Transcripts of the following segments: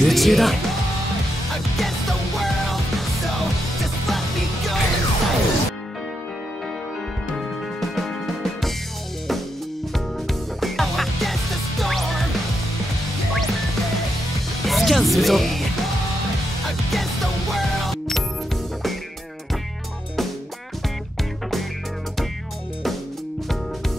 集中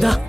だ。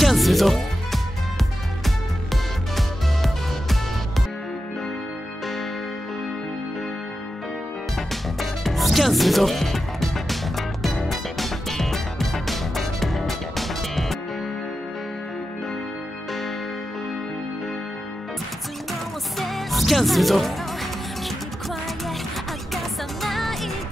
キャンするぞ。スキャンするぞ。スキャンするぞ。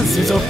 スキャンするぞ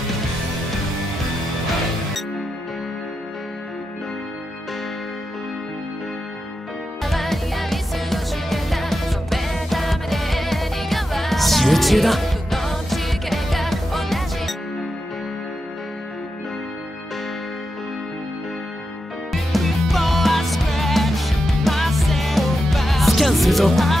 スキャンするぞ。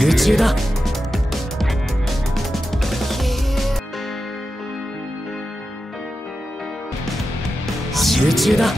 集中だ。集中だ。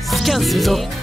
スキャンするぞ。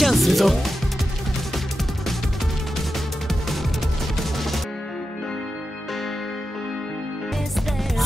キャンするぞ。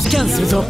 スキャンするぞ。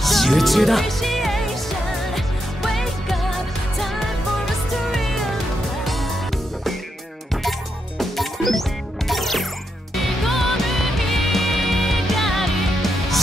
集中だ。